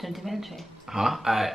Documentary. Huh? Alright.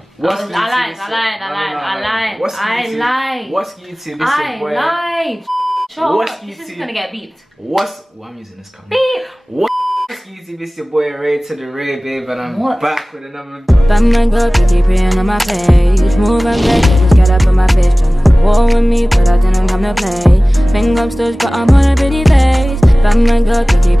I lied, I lied, I lied, I lied. What's I lied. What's YouTube? This I your boy. lied. Shut What's up. This is gonna get beeped. What's well, I'm using this camera. Beep. What's YouTube? It's your boy Ray to the Ray, babe, and I'm What? back with another. Batman go to keep it on my page. Move and break, just get up on my face. Tryna war with me, but I didn't come to play. Finger up studs, but I'm on a pretty face. Batman go to keep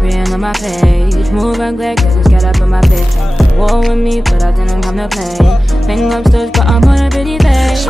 it on my page. Move and break, just get up on my. Tryna war with me, but I didn't come to play. Finger up studs, but I'm on a pretty face.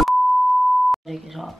Take it off.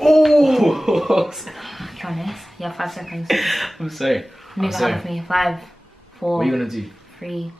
Oh, Try this. You have five seconds. I'm sorry. I'm Move sorry. with me. Five, four, What are you gonna do? three,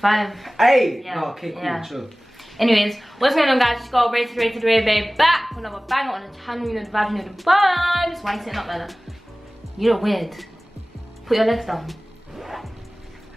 five. Hey, Yeah, no, okay, cool, yeah. chill. Anyways, what's going on guys? Just got rated, rated, rated, babe. Back with another banger on the channel. You know the vibes, you know the vibes. Why you sitting up like that? You look weird. Put your legs down.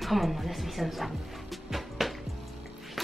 Come on. Let's be sensible.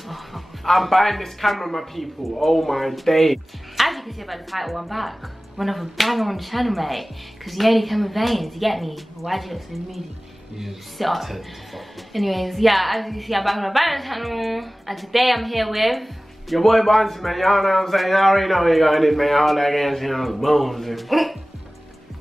Oh. I'm buying this camera, my people. Oh my day. As you can see by the title, I'm back. With another banger on the channel, mate. Because you only come with veins, you get me? Why'd you look so moody? You Sit up. tell me to fuck off. Anyways, yeah, as you can see, I'm back on the banger channel. And today I'm here with... Your boy Bonds, man. Y'all know what I'm saying? Y'all already know we got this, man. All that gas, you know, boom. man.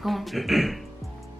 Go on.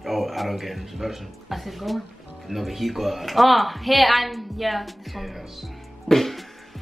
Oh, I don't get an introduction. I said go on. No, but he got. Oh, here and yeah, this one. KS.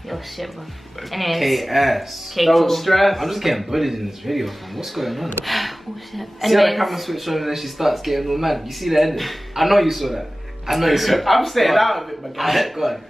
Yo, shit, bro. Anyways. KS. Okay, Don't cool. stress. I'm just getting bullied in this video, fam. What's going on? Oh, shit. See how the camera switch on and then she starts getting all mad. You see the ending? I know you saw that. I know you saw that. I'm staying out of it, my guy. Go on.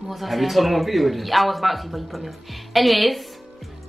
What was I Have saying? you told him what video we're? Yeah, I was about to, but you put me off. Anyways,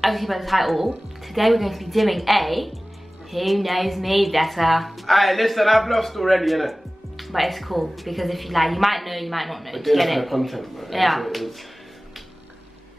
as you see by the title, today we're going to be doing a Who Knows Me Better. Alright, listen, I've lost already, innit? But it's cool because if you like, you might know, you might not know. We're doing get it for it. the content, bro. Yeah. what it is.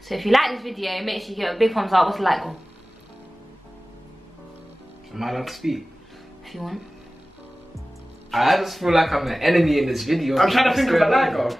So if you like this video, make sure you give it a big thumbs up. What's the like goal? Am I allowed to speak? If you want. I just feel like I'm an enemy in this video. I'm trying to think of a going lag on? goal.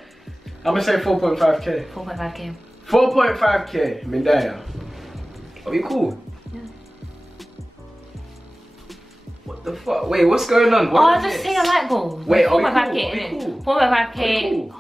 I'm gonna say 4.5k. 4.5k. 4.5k, Mindaya. Are you cool? What the fuck? Wait, what's going on? Oh, What is just this? say a like goal. Wait, are we 4.5k, cool? Are we innit? cool? 4.5k. Cool?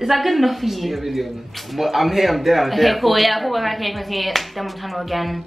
Is that good enough for See a you? video, man. I'm, I'm here, I'm there, I'm there. Okay, cool. Yeah, 4.5k for see it. Then we'll channel again.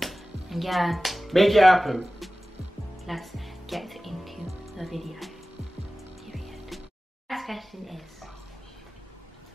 And yeah, Make it happen. let's get into the video. Period. Last question is,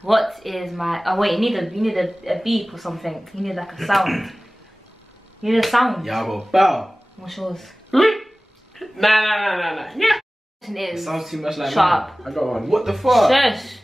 what is my? Oh wait, you need a you need a, a beep or something. You need like a sound. You need a sound. Yeah, bro. Bow. What's yours? Nah, nah, nah, nah, nah. Yeah. Question It is sounds too much like sharp. I got one. What the fuck? Shush.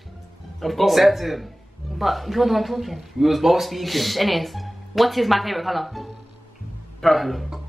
I've got one. Him. But you're the one talking. We was both speaking. Shh, anyways, what is my favorite color? Purple.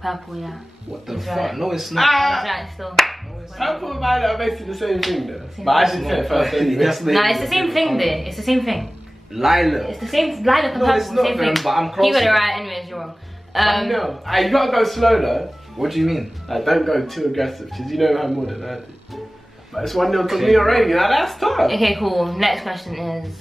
Purple, yeah. What the He's fuck? right. No, it's not. Ah! Is that still? No, it's. Purple and violet are basically the same thing, though. Same But I should say it first anyway. No, it's the same thing there. It's the same thing. Lilac. It's the same lilac and No, purple, it's not, same fam, thing. but I'm You got it right, anyways, you're wrong. I Um, know. I, you gotta go slow though. What do you mean? Like, don't go too aggressive, because you know how more than I do. But it's 1 0 to me already. Now that's tough. okay, cool. Next question is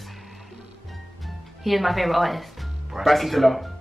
Who is my favorite artist? Bryson Tiller.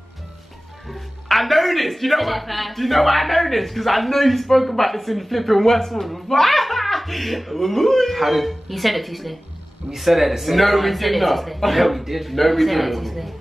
I know this. You know Say what? Do you know why I know this? Because I know you spoke about this in flipping Westwood. How did You said it too slow. We said it the same No, time? we did not. too Yeah, we did. No, we You said it too didn't.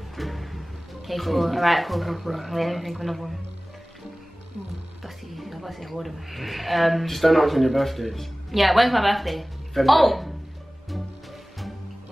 Okay, cool. Alright, cool, cool, cool. Wait, let me think of another one. Ooh, that's easy. I was about to say hold on. Um, Just don't ask when your birthday is. yeah, when's my birthday? February. Oh!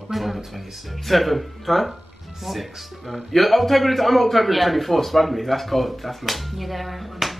October 26th. Seven. Huh? 6th. No. You're October. I'm October Yeah. 24th. Spud me. That's cold. That's not. You got it right. hold on.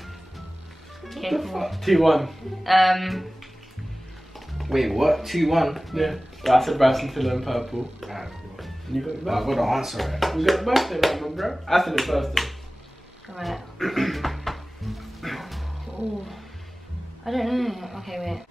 Okay, cool. T1. Um, Wait, what? 2 1? Yeah. That's a Bryson Tiller and purple. Alright, cool. You got the But I birthday. got the answer right. You got the birthday right, my bro. I said it first. though. alright. oh, I don't know. Okay, wait.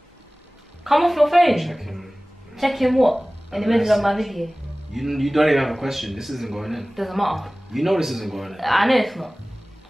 Come off your phone. Check him. Check in what? In the middle of my video. You, you don't even have a question. This isn't going in. Doesn't matter. You know this isn't going in. I know it's not.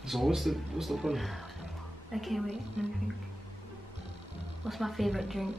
So what's the what's the problem? Okay, wait. Let me think. What's my favorite drink?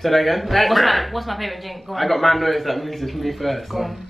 Say that again. What's my What's my favorite drink? Go on. I got my noise. That means it's me first. Go on.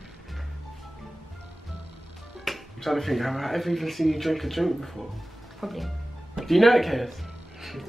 I'm trying to think, have I ever even seen you drink a drink before? Probably. Do you know it, KS?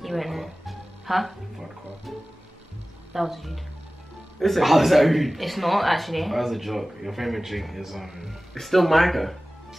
You won't know. Huh? Vodka. That was rude. Is it? How is that rude? It's not actually. That was a joke. Your favorite drink is um. It's still Micah.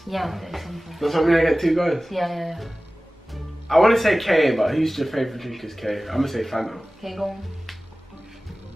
Yeah, it's simple. Does that mean I get two goes? Yeah, yeah, yeah. I want to say K, but who's your favourite drink is K? I'm gonna say Fanta. Okay, go on.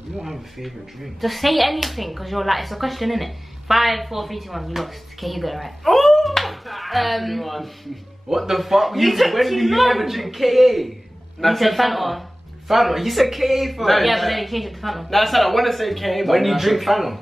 You don't have a favorite drink. Just say anything, because you're like, it's a question, innit? Five, four, three, two, one, you lost. Okay, you got it right. Oh! Um, What the fuck? You took when too did you long. ever drink KA? You Nah, said Fanta. Fanta. You said KA for. No, Yeah, but then you changed it to Fanta. No, I said I want to say K, but When do you drink Fanta?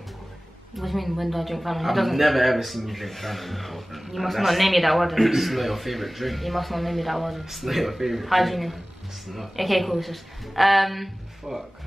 What do you mean, when do I drink Fanta? I've never ever seen you drink Fanta before. You must not name me that word. then. It's not your favorite drink. You must not name me that word. It's not your favorite. How do you drink. know? It's not. Okay, cool. Sis. Um, Fuck.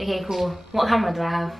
Okay, cool. What camera do I have?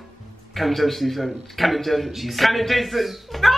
Canon Jason. Canon Jason. She said- Canon Jason. No!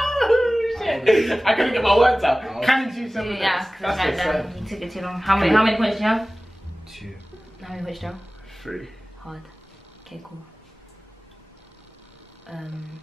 Shit. I couldn't get my words out. Oh. Canon Jason. Yeah, because That's that, that, you took it too long. How many, how many points do you have? Two. How many points do you have? Three. Hard. Okay, cool. Um,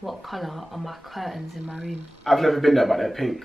what colour are my curtains in my room? I've never been there, but they're pink.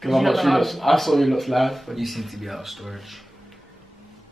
Because I You're not watched you gonna. I saw you lots live. But you seem to be out of storage.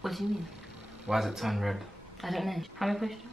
What do you mean? Why is it turned red? I don't know. How many points do?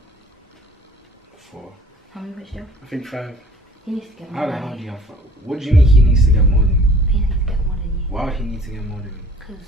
Four. How many points do? I think five. He needs to get more How the hell do you. you have? Four? What do you mean he needs to get more than you? He needs to get more than you. Why would he need to get more than you? Cause,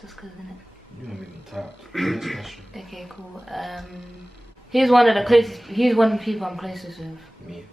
just cause, innit? You don't even talk. Next question. Okay, cool. Um, who's one of the closest? he's one of the people I'm closest with? Me.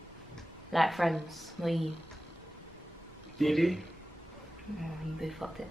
Like friends, not you. DD? Oh, you both fucked it.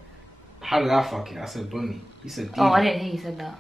How did I fuck it? I said bunny. He said D. Oh, I didn't hear you said that.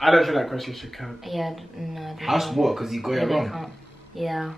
I don't feel that question should count. Yeah, no. I didn't How's what? Because you got Yeah, it they wrong. can't. Yeah.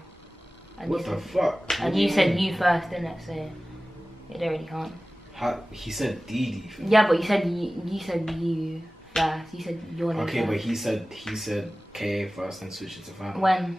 And What the said, fuck? and What do you said you first, didn't it? So it don't really count. How, he said D D. Yeah, but you said you, you said you first. You said your name Okay, but he said he said K first and switch it to family. When?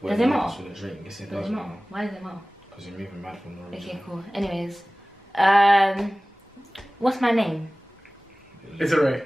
When Does it you matter? asked for the drink. Yes, it Does does it matter? matter. Why does it matter? Because you're moving mad for no reason. Okay, cool. Anyways, um, what's my name? It's a Ray.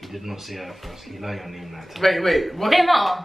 He did not say that first. He lied your name that time. Wait, wait. What? don't matter.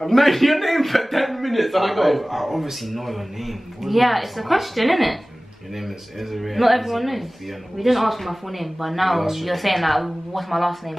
I've known your name for 10 minutes. I, I go. I obviously know your name. What Yeah, it's a question, isn't it? Your name is Ezra. Not everyone Ezra knows. Vienna We didn't ask for my full name, but now you're saying that. What's my last name?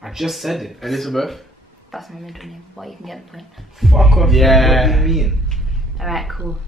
I just said it. Elizabeth? That's my middle name. But you can get the point. Fuck off. Yeah. What do you mean? All right, cool.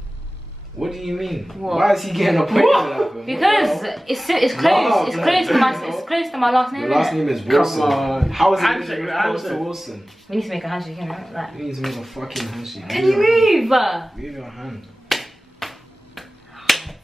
What do you mean? What? Why is he getting a point for that? fam? Because What the it's it's close. No, it's close to my it's close to my last name. Your last name is Wilson. Come on. How is it Handshake, even close to. Wilson? We need to make a handshake, innit? Like, We need to make a fucking handshake. can you move? Move your hand.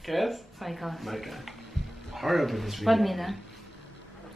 Kes? Sorry, Carl. My guy. Hurry up with this Spud video. me then.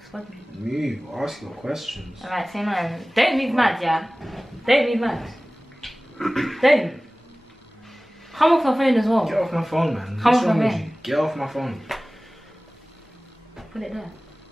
Spud me. Move. Ask your questions. Alright, say mine. Don't move mad, yeah? Don't move mad. Don't. Come off your phone as well. Get off my phone, man. Come What's off wrong my phone. you? Get off my phone. Put it there.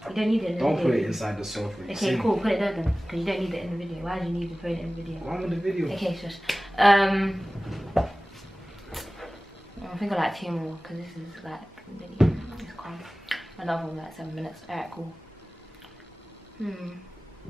You don't need it in the Don't put it inside the sofa. You Okay, see? cool. Put it there then. Because you don't need it in the video. Why do you need to put it in the video? Why with the video? Okay, shush. Um, I think I like two more because this is like really it's calm. Another one like seven minutes. Alright, cool. Hmm.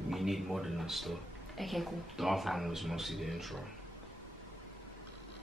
We need more than that still. Okay, cool. The other one was mostly the intro.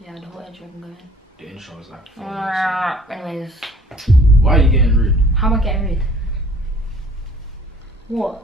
Yeah, the whole intro can go in. The intro is like. Uh, anyways, Why are you getting rude? how am I getting rude? What?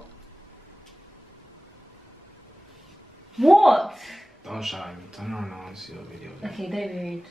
What? Don't shout at me. Turn around now and see your video. Okay, don't be rude.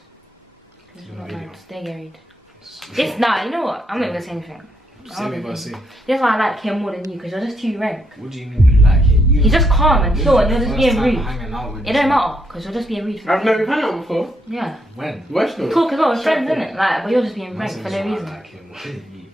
'Cause See we're my not video. mad. Don't get rude. Just- This, nah, you know what? I'm not gonna say anything. Say me, but say. That's why I like him more than you, because you're just too rank. What do you mean you like it? You, He's just calm and chill, and you're just first being time rude. Hanging out with It this don't matter, because you're just being rude. For I've never been out before. Yeah. When? Where's no? Talk as well, with Shut friends, up. innit? Like, but you're just being rank Nonsense for no why I reason. like him more than you.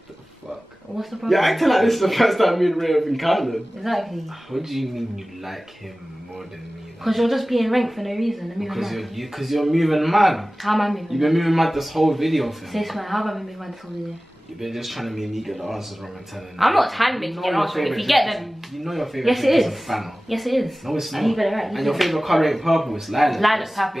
The fuck? What's the problem? You're acting like this is the first time me and Ray have encountered. Exactly. What do you mean you like him more than me? Because you're just being rank for no reason. Because you're you, cause you're moving mad. How am I moving? You've been moving mad this whole video, fam. Say swear, how have I been moving mad this whole video? You've been just trying to make me get the answers wrong and telling. I'm not trying to make You you get answers. If you get them, You know your favorite Yes, it is is. a Fanta. yes it is. No, it's And not. you got it right. You And your favorite color ain't purple, it's lilac. Lilac, It's purple,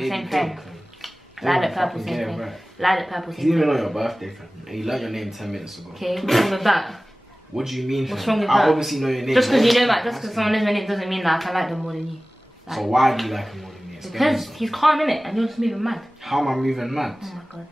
baby same pink, thing. Lilac, purple, same thing. right. Lilac, purple, You same didn't even know your birthday, fam. And you learned your name 10 minutes ago. Okay, what's wrong with that? What do you mean, What's wrong with I that? I obviously know your name. Just because you know that, that, just because someone knows my name doesn't mean that I can like them more than you. So why do you like him more than me? Because he's calm in it and you're just moving mad. How am I moving mad? Oh my god.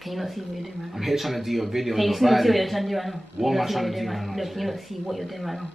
Can you not see what you're doing right now? I'm here trying to do your video. Can you you're see, see what you're trying to do right now? What am I trying to do right now? No, can you not see what you're doing right now?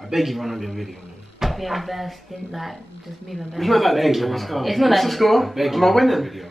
I beg you run up your video, man. Being best, in, like, just moving It's not best. that Thank deep, you, man. man. It's not What's that score? I beg you Am I run up winning? video.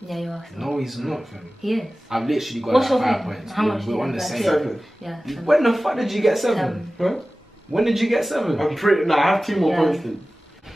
Yeah, you are. still. No, he's not, fam. He is. I've literally got What's like five thing? points. How We're- much We're on the same. Seven. Yeah. seven. When the fuck did you get seven? Seven. Huh? When did you get seven? I'm pretty. No, I have two more Yeah. points then.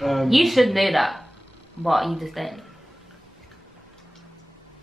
Um, You should know that, but you just don't.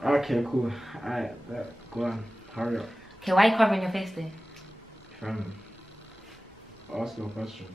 Okay, cool. Alright, bet. go on. Hurry up. Okay, why are you covering your face though? Fam. Ask your question.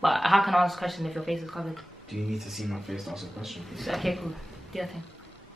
But how can I ask a question if your face is covered? Do you need to see my face to ask a question? So, okay, cool. Do your thing.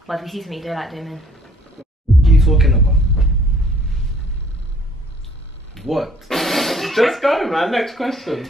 But if you see something don't like doing, then What are you talking about? What? Just go, man. Next question.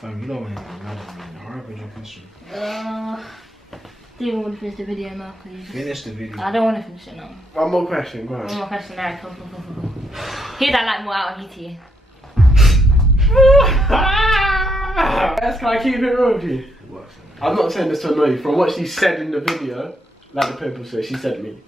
Fam, you don't want to be mad. Hurry up with your question. Uh, do you want to finish the video now? Cause Finish the video. I don't want to finish it now. One more question. Go One more question, alright, cool, cool, cool, cool, cool. Who that like more out of you two? Yes, can I keep it real with you? What, fam? I'm not saying this to annoy you. From what she said in the video, like the people say, she said me.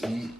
Do you-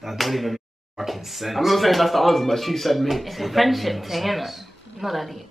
That don't even make fucking sense. I'm not saying that's the answer, but she said me. It's a friendship makes thing, isn't sense. it? Not that deep.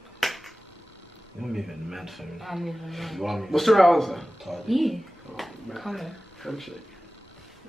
You're moving mad for me. I'm moving on. You are moving What's the right answer? retarded. You, Oh, man. come on. Handshake.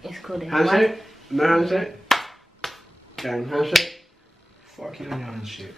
It's cool. then. Handshake? No handshake? Gang, handshake? Fuck you on your handshake.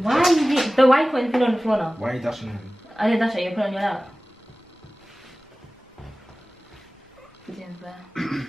Why, why are you, do- so why are you putting the pillow on the floor now? Why are you dashing at me? I didn't touch it, you put it on your lap. James Bear.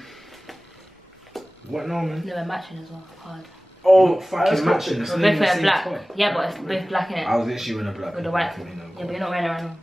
What now, man? No, we're matching as well. Hard. Oh, Not fucking matching. It's We're not both the wearing black. toy. Yeah, but it's both black in it. I was literally wearing a black. With the white. and you Yeah, but you're not wearing it right now.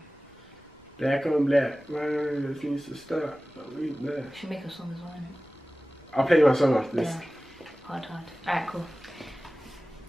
Black on black. Man, this needs to start. We there. You should make a song as well, innit? I'll play you my song after this. Yeah. Hard, hard. Alright, cool.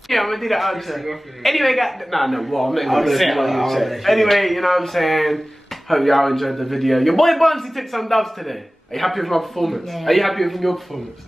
Yeah, I'm gonna do that outro. Anyway, guys, nah, no, well, I'm not I'll gonna say it you like know, you I'll said. let you Anyway, you know what I'm saying? Hope y'all enjoyed the video. Your boy Barnsey took some dubs today. Are you happy with my performance? Yeah. Are you happy with your performance?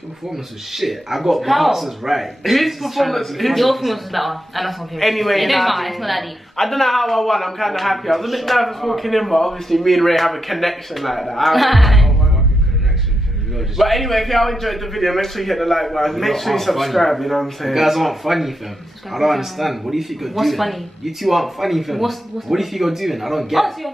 Your performance was shit. I got my How? answers right. His She's performance- trying his- funny. Your performance was better, and that's my favourite. Anyway, it don't nah, matter, it's not that deep. I don't know how I won. I'm kind of happy. I was a bit nervous walking in, but obviously me and Ray have a connection like that. I- Fucking connection, fam. You lot just- but anyway, if y'all enjoyed the video, make sure you hit the like button. You Make sure you aren't funny. subscribe. You know what I'm saying? You saying? guys aren't funny, fam. Subscribe I don't understand. What do you think you're What's doing? funny? You two aren't funny, fam. What's- what's what do funny? you think you're doing? I don't get Oh, it. it's your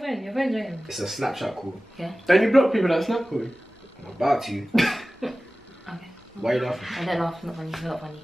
phone. Your phone's ringing. It's a Snapchat call. Don't you block people that snap call you? I'm about to. Okay. Why are you laughing? I don't laugh, not funny, you're not funny.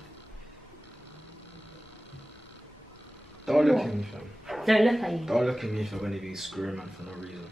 Don't look at me, fam. Don't look at you. Don't look at me if you're going to be screwing man for no reason.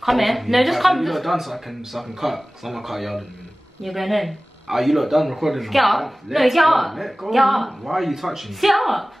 Come Don't here. look at me. No, just Alright, come. You lot done so I can so I can cut. Cause I'm gonna cut you out in a minute. you're going home. Are you lot done recording? now? Get up. Don't- No, let's get go. up. Let go. Get up. Why are you touching me? Sit up.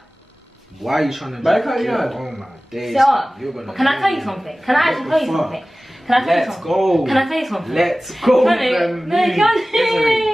Why are you trying to? But I can't yard. Oh my days. Sit up. You're gonna. Can I tell you me. something? Can I What actually tell you fuck? something? Can I tell Let's something? go. Can I you something? Let's go. No, no, no, you can't.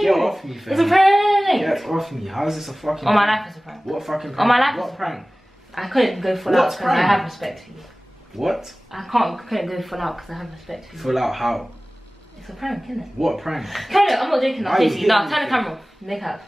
Get off me, fam. It's a prank. Get off me. How is this a fucking? On my life, it's a prank. What fucking? On my life, What it's a prank? I couldn't go full What out because I have respect for you. What? I can't, couldn't go full out because I have respect for you. Full out how? It's a prank, isn't it? What prank? Come on, I'm not joking. Why I'm you seriously. No, turn the camera off. Make up.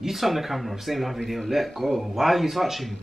You turn the camera off. Say my video. Let go. Why are you touching me?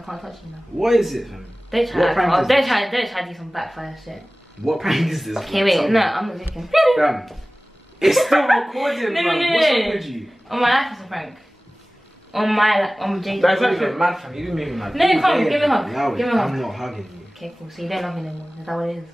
I can't touch you now. What is it, fam? Don't try. What prank is don't try. Don't try to do some backfire shit. What prank is this? Okay, wait. No. I'm not joking. Fam. It's still recording, No, no, fam. no, What's no. wrong with you? On my life, it's a prank. On my, on Jake's. That's You're actually- mad, fam. You're moving mad. No, come, give me a hug. Give me a hug. I'm not hugging you. Okay, cool. So you don't love me anymore. Is that what it is?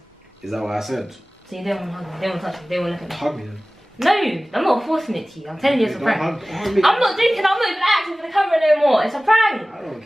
Is that what I said? So you don't want to hug me. They won't touch me. They won't look at me. Hug me then. No, I'm not forcing it to you. I'm telling you it's a prank. hug- don't hug me. I'm not joking. I'm not even acting for the camera no more. It's a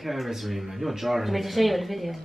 don't care, Desiree, man. You're jarring. I'm going to show you what the video.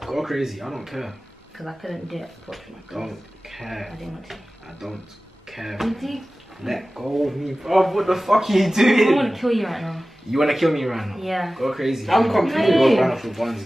Go crazy. I don't care. Because I couldn't do it properly. 'cause Don't I care. didn't want to. I don't care. You? Let go of me, bro. What the fuck are you doing? I want to kill you right now. You wanna kill me right now? Yeah. Go crazy. I'm fam. confused. Go run off with Barnsey.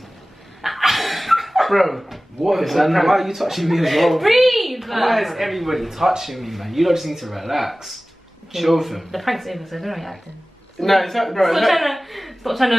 Bro, What? It's a Man, prank. why are you touching me as well? Breathe! Why is everybody touching me, man? You don't just need to relax. Okay, Chill, fam. The prank's over, so I don't know how acting. No, it's not, bro. Stop it's not- trying to, stop trying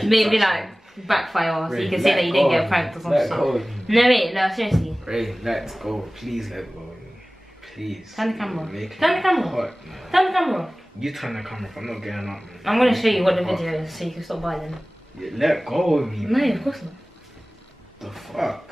to you maybe touching like backfire so you can say that you didn't get of pranked or something. Let go. No, wait, no, seriously. Ray, let's go. Please let go of me. Please. Turn the camera off. You're Turn the camera off. hot. Turn the camera off. You turn the camera off. I'm not getting up, man. I'm gonna show you what the video is so you can stop by then. Yeah, let go of me. No, of course not. The fuck?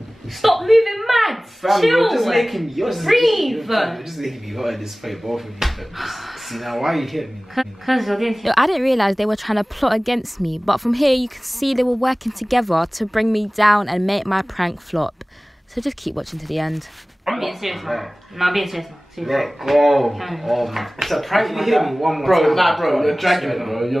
Stop moving mad! Fam, Chill! you're just making me. You're just, Breathe. You're, you're just making me hurt at this point, both of you. Just- See now, why you hitting me? Now? Because you're getting Yo, I didn't realize they were trying to plot against me, but from here you can see they were working together to bring me down and make my prank flop. So just keep watching to the end. I'm being serious now. No, I'm being serious now. Seriously. Let go. Oh. oh it's a prank. You hit me one more Bro, time. nah, bro, you're dragging Straight it, bro. You're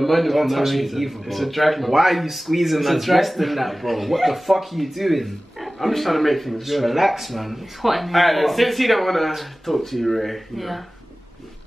moaning for Don't no touch me reason. either, bro. It's a drag. Why are you squeezing It's my a drag. in that, bro? What the fuck are you doing? I'm just trying to make things Just good. relax, man. It's hot in here. Alright, since you don't want to talk to you, Ray, you know, Yeah.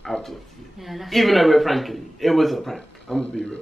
I'll talk to you. Yeah, Even though we're pranking, it was a prank. I'm gonna be real.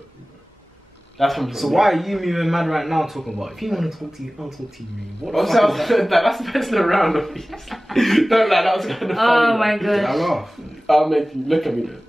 That's what I'm So trying why are you moving mad right now talking about? If you want to talk to you, I'll talk to you. man. What the Also, fuck is that? that, that's messing around. obviously. Don't lie, that was kind of funny. Oh my Did I god. laugh? I'll make you look at me then.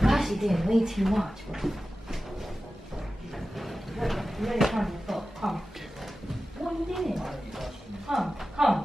You're actually doing way too much, bro. You're really trying to stop. Come. What are you doing? Come, come.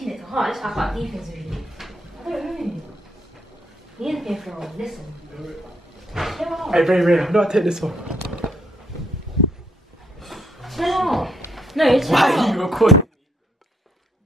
You're taking it to heart. That's why I can't defense with you. I don't know you. He is being for a listen. Chill out. Hey, Ray, Ray, how do I take this one? Chill out. No, it's chill Why are out. you recording?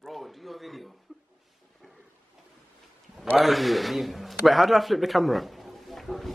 Bro, do your video. Why are you leaving? Wait, how do I flip the camera?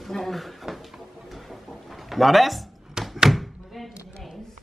No, Now that's. We're going to Janae's.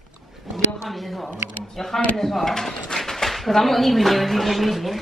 And you're coming as well. You're coming as well. Because I'm not leaving you if you get music.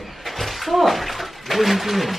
Stop. What are you doing?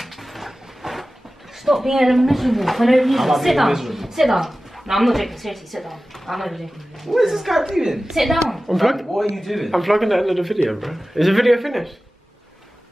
Stop being a miserable for no reason. I'm not Sit being down. miserable. Sit down. No, I'm not joking. Seriously, sit down. I'm not joking. What is this guy doing? Sit down. I'm vlogging. What are you doing? I'm vlogging the end of the video, bro. Is the video finished?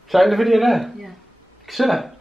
Should I end the video there? Yeah. Should I?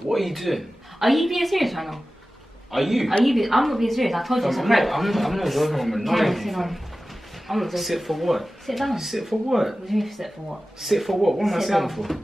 What are you doing? Are you being serious right now? Are you? Are you? Be- I'm not being serious. I told you I'm it's a not, prank. I'm not, I'm not joking, I'm Come annoying sit you. down. I'm not joking. Sit for what? Sit down. Sit for what? What do you mean sit for what? Sit for what? What am I Sit sitting down. for?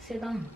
Sit down.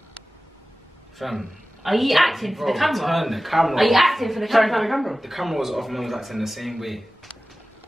Fam. Are you acting for the camera? Turn the camera. Are you off. acting for the Should I turn camera? the camera? The camera was off, man was acting the same way.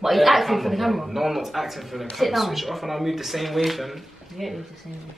But are you Turn acting for the bro. camera? No, I'm not acting for the Sit camera. down. Switch it off and I'll move the same way, fam. You don't need to say anything.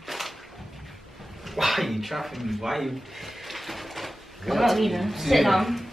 Why are you trapping me? Why are you. I'm not leaving. Sit down.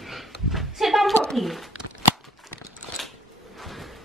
Sit down properly.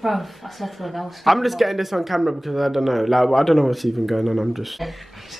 Bro, I swear to God, that was. I'm just getting this on camera because I don't know. Like, I don't know what's even going on. I'm just.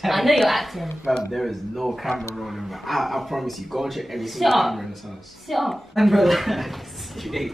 I know you're acting. Fam, there is no camera rolling, man. I, I promise you, go and check every Sit single up. camera in this house. Sit up. And relax. hey,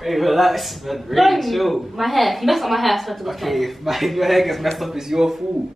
hey, relax, man. Really Don't. chill. My hair. If you mess up my hair, I swear to God. Okay, if, my, if your hair gets messed up, it's your fault. Long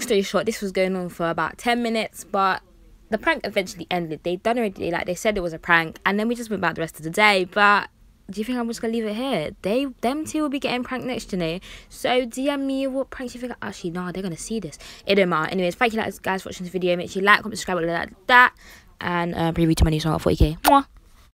story short, this was going on for about 10 minutes, but the prank eventually ended. They done already, like they said it was a prank, and then we just went back the rest of the day. But do you think I'm just gonna leave it here? They, them two will be getting pranked next, know. So DM me what pranks you think. Actually, no, they're gonna see this. It don't matter. Anyways, thank you guys for watching this video. Make sure you like, comment, subscribe, all of that, that, and uh, preview to my new song at 40k. Mwah.